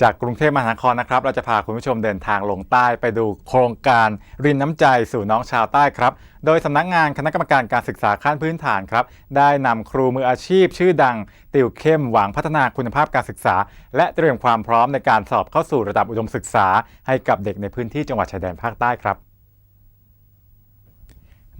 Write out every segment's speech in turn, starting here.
จากกรุงเทพมหานครนะครับ เราจะพาคุณผู้ชมเดินทางลงใต้ไปดูโครงการรินน้ำใจสู่น้องชาวใต้ครับ โดยสำนักงานคณะกรรมการการศึกษาขั้นพื้นฐานครับ ได้นำครูมืออาชีพชื่อดัง ติวเข้มหวังพัฒนาคุณภาพการศึกษา และเตรียมความพร้อมในการสอบเข้าสู่ระดับอุดมศึกษา ให้กับเด็กในพื้นที่จังหวัดชายแดนภาคใต้ครับ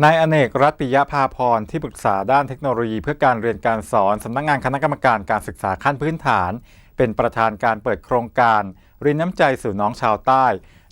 นายอเนกรัตติยภาพรที่ปรึกษาด้านเทคโนโลยีเพื่อการเรียนการสอนสำนักงานคณะกรรมการการศึกษาขั้นพื้นฐาน เป็นประธานการเปิดโครงการ รินน้ำใจสู่น้องชาวใต้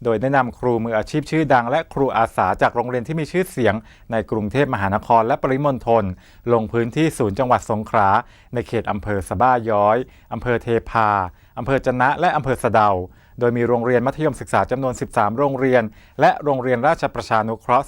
โดยแนะนำครูมืออาชีพชื่อดัง และครูอาสาจากโรงเรียนที่มีชื่อเสียง ในกรุงเทพมหานครและปริมณฑลลงพื้นที่ศูนย์จังหวัดสงขลาในเขตอำเภอสะบ้าย้อยอำเภอเทพาอำเภอจะนะและอำเภอสะเดา โดยมีโรงเรียนมัธยมศึกษาจำนวน 13 โรงเรียน และโรงเรียนราชประชานุเคราะห์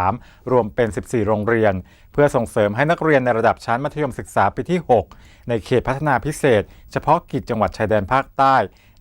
43 รวมเป็น 14 โรงเรียน เพื่อส่งเสริมให้นักเรียนในระดับชั้นมัธยมศึกษาปีที่ 6 ในเขตพัฒนาพิเศษ เฉพาะกิจจังหวัดชายแดนภาคใต้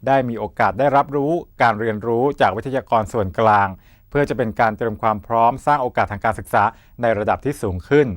ได้มีโอกาสได้รับรู้การเรียนรู้จากวิทยากรส่วนกลาง เพื่อจะเป็นการเตรียมความพร้อมสร้างโอกาสทางการศึกษาในระดับที่สูงขึ้น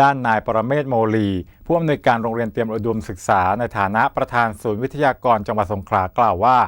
ด้านนายปรเมศโมลี ผู้อำนวยการโรงเรียนเตรียมอุดมศึกษาในฐานะประธานศูนย์วิทยากรจังหวัดสงขลากล่าวว่า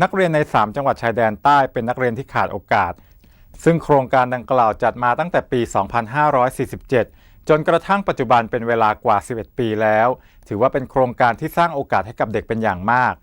นักเรียนใน 3 จังหวัดชายแดนใต้เป็นนักเรียนที่ขาดโอกาส ซึ่งโครงการดังกล่าวจัดมาตั้งแต่ปี 2547 จนกระทั่งปัจจุบันเป็นเวลากว่า 11 ปีแล้ว ถือว่าเป็นโครงการที่สร้างโอกาสให้กับเด็กเป็นอย่างมาก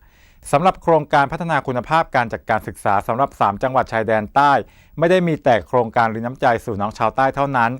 สำหรับโครงการพัฒนาคุณภาพการจัดการศึกษาสำหรับ 3 จังหวัดชายแดนใต้ ไม่ได้มีแต่โครงการรินน้ำใจสู่น้องชาวใต้เท่านั้น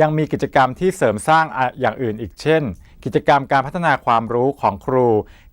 ยังมีกิจกรรมที่เสริมสร้างอย่างอื่นอีกเช่น กิจกรรมการพัฒนาความรู้ของครู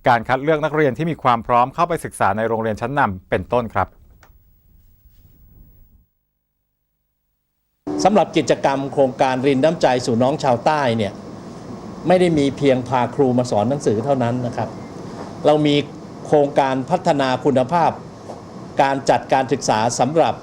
การคัดเลือกนักเรียนที่มีความพร้อมเข้าไปศึกษาในโรงเรียนชั้นนำเป็นต้นครับสำหรับกิจกรรมโครงการรินน้ำใจสู่น้องชาวใต้เนี่ยไม่ได้มีเพียงพาครูมาสอนหนังสือเท่านั้นนะครับ เรามีโครงการพัฒนาคุณภาพ การจัดการศึกษาสำหรับ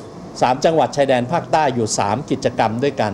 3 จังหวัดชายแดนภาคใต้อยู่ 3 กิจกรรมด้วยกัน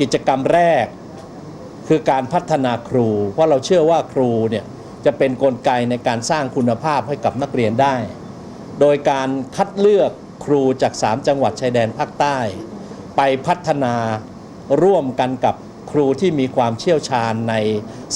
กิจกรรมแรก คือการพัฒนาครู เพราะเราเชื่อว่าครูเนี่ยจะเป็นนกลไกในการสร้างคุณภาพให้กับนักเรียนได้ โดยการคัดเลือกครูจาก 3 จังหวัดชายแดนภาคใต้ ไปพัฒนาร่วมกันกับครูที่มีความเชี่ยวชาญใน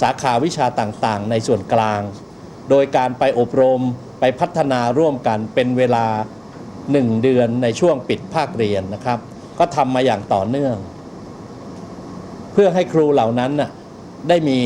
สาขาวิชาต่างๆ ในส่วนกลาง โดยการไปอบรมไปพัฒนาร่วมกันเป็นเวลา 1 เดือนในช่วงปิดภาคเรียนนะครับ ก็ทำมาอย่างต่อเนื่อง เพื่อให้ครูเหล่านั้นน่ะได้มี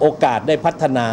โอกาสได้พัฒนา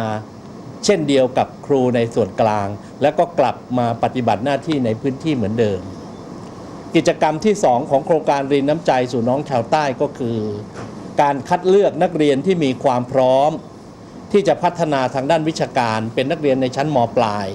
เช่นเดียวกับครูในส่วนกลาง แล้วก็กลับมาปฏิบัติหน้าที่ในพื้นที่เหมือนเดิม กิจกรรมที่ 2 ของโครงการเรียนน้ำใจสู่น้องชาวใต้ก็คือ การคัดเลือกนักเรียนที่มีความพร้อม ที่จะพัฒนาทางด้านวิชาการ เป็นนักเรียนในชั้นมปลาย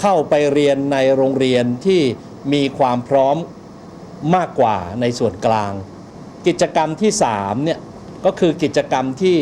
เข้าไปเรียนในโรงเรียนที่มีความพร้อมมากกว่าในส่วนกลาง กิจกรรมที่3เนี่ยก็คือกิจกรรมที่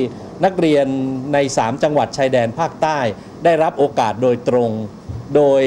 นักเรียนใน 3 จังหวัดชายแดนภาคใต้ ได้รับโอกาสโดยตรง โดย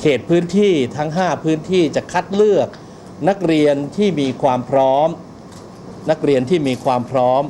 เขตพื้นที่ทั้ง 5 พื้นที่จะคัดเลือกนักเรียนที่มีความพร้อม นักเรียนที่มีความพร้อม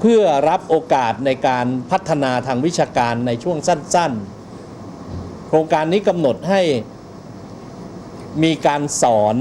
เพื่อรับโอกาสในการพัฒนาทางวิชาการในช่วงสั้น ๆ โครงการนี้กำหนดให้มีการสอน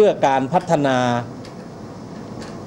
พื่อการพัฒนา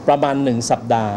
ประมาณหนึ่งสัปดาห์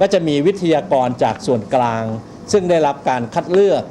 ก็จะมีวิทยากรจากส่วนกลาง ซึ่งได้รับการคัดเลือก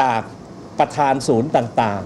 จากประธานศูนย์ต่าง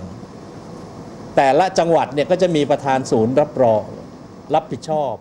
ๆ แต่ละจังหวัดเนี่ยก็จะมีประธานศูนย์รับรองรับผิดชอบ